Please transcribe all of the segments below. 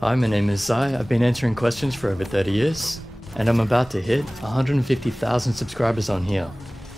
Hi, my name is Zai. I've been answering questions for over 30 years, and I'm about to hit 150,000 subscribers on here.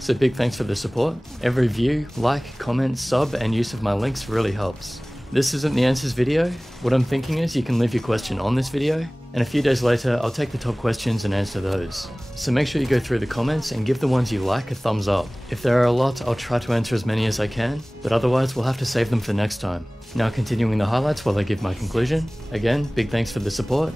So big thanks for the support. Every view, like, comment, sub, and use of my links really helps. This isn't the answers video. What I'm thinking is you can leave your question on this video, and a few days later I'll take the top questions and answer those. So make sure you go through the comments and give the ones you like a thumbs up. If there are a lot, I'll try to answer as many as I can, but otherwise we'll have to save them for next time. Now continuing the highlights while I give my conclusion. Again, big thanks for the support,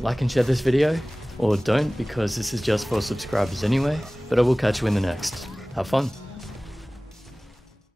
like and share this video, or don't because this is just for subscribers anyway, but I will catch you in the next. Have fun!